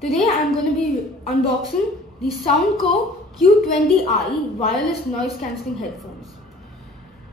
today I'm going to be unboxing the Soundcore Q20i wireless noise cancelling headphones.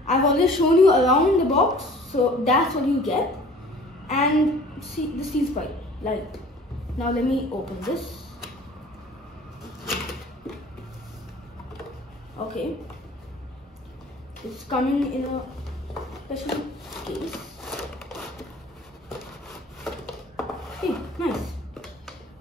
I've already shown you around the box, so that's what you get. And see, the feels quite light. Now let me open this. Okay. It's coming in a special case. Okay, nice.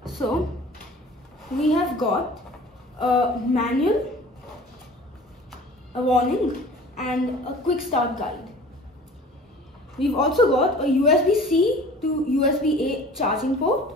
So, we have got a manual, a warning and a quick start guide. We've also got a USB-C to USB-A charging port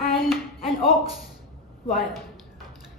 and an aux wire.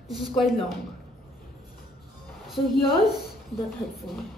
This is quite long. So here's the headphone.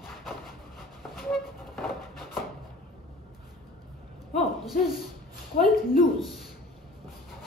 Wow, this is quite loose.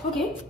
Okay,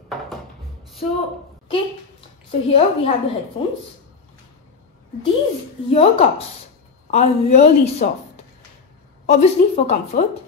so okay, so here we have the headphones. These ear cups are really soft, obviously for comfort,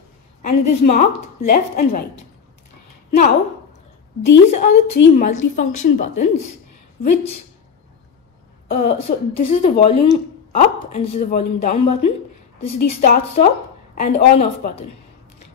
and it is marked left and right. Now, these are the three multifunction buttons which uh, so this is the volume up and this is the volume down button. This is the start stop and on off button.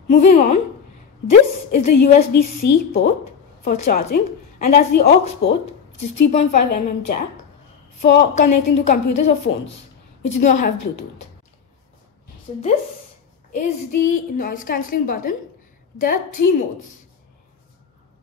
Moving on, this is the USB-C port for charging and that's the aux port which is 3.5 mm jack for connecting to computers or phones which do not have Bluetooth. So this is the noise cancelling button. There are three modes.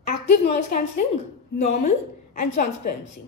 Active noise cancelling, normal and transparency.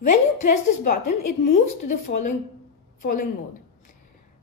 When you press this button, it moves to the following, following mode.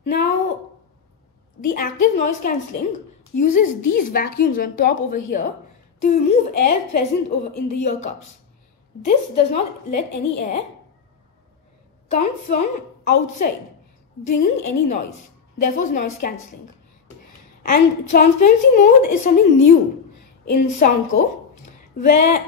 Now, the active noise cancelling uses these vacuums on top over here to remove air present over in the ear cups. This does not let any air come from outside, bringing any noise. Therefore, noise cancelling. And transparency mode is something new in Soundcore, where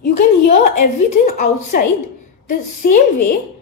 you can hear everything outside the same way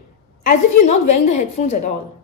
as if you're not wearing the headphones at all.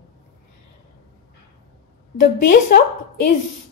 The bass up is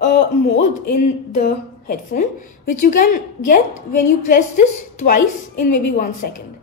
a mode in the headphone which you can get when you press this twice in maybe one second.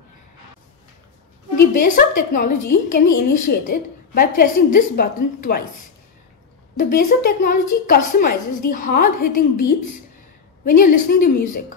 The bass up technology can be initiated by pressing this button twice. The bass up technology customizes the hard hitting beats when you're listening to music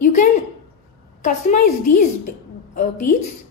you can customize these uh, beats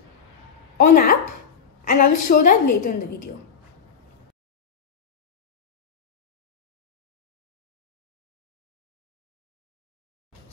on app and I will show that later in the video.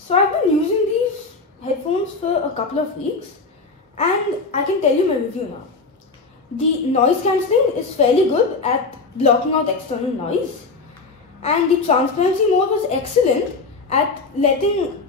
So I've been using these headphones for a couple of weeks and I can tell you my review now. The noise cancelling is fairly good at blocking out external noise and the transparency mode was excellent at letting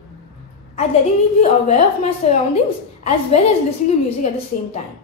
at letting me be aware of my surroundings as well as listening to music at the same time.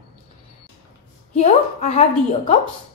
Here I have the ear cups.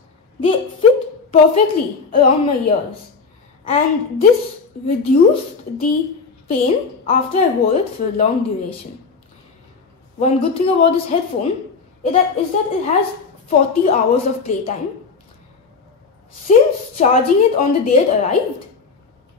They fit perfectly around my ears and this reduced the pain after I wore it for a long duration. One good thing about this headphone is that, is that it has 40 hours of playtime. Since charging it on the day it arrived,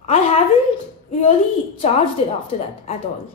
I haven't really charged it after that at all.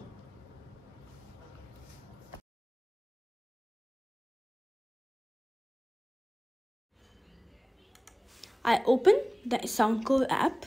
I open the Soundcore app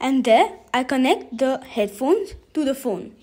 and there I connect the headphones to the phone.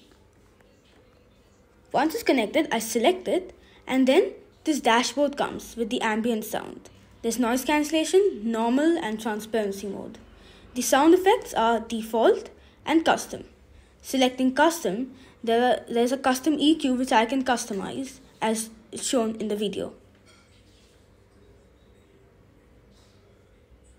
Once it's connected, I select it and then this dashboard comes with the ambient sound. There's noise cancellation, normal and transparency mode. The sound effects are default and custom. Selecting custom, there there's a custom EQ which I can customize as shown in the video.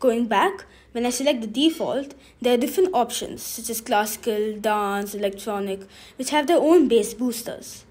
Going back, when I select the default, there are different options such as classical, dance, electronic, which have their own bass boosters.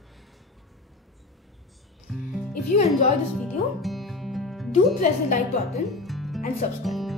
If you enjoyed this video, do press the like button and subscribe.